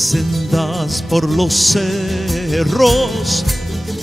sendas por los cerros,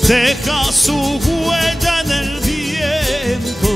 deja su huella en el viento.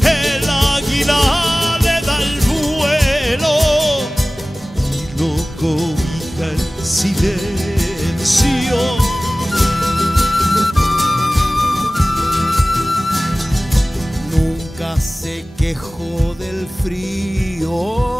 El águila le da el vuelo y lo cobija el silencio. Nunca se quejó del frío,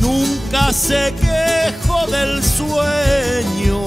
nunca se quejó del sueño.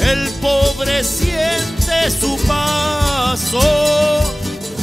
El pobre siente su paso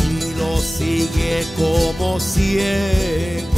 y lo sigue como ciego.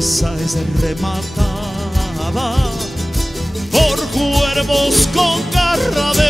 Cabeza es rematada por cuervos con garra de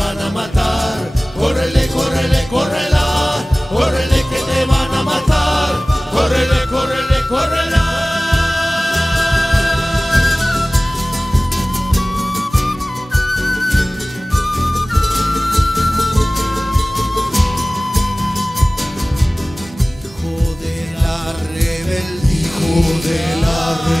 de la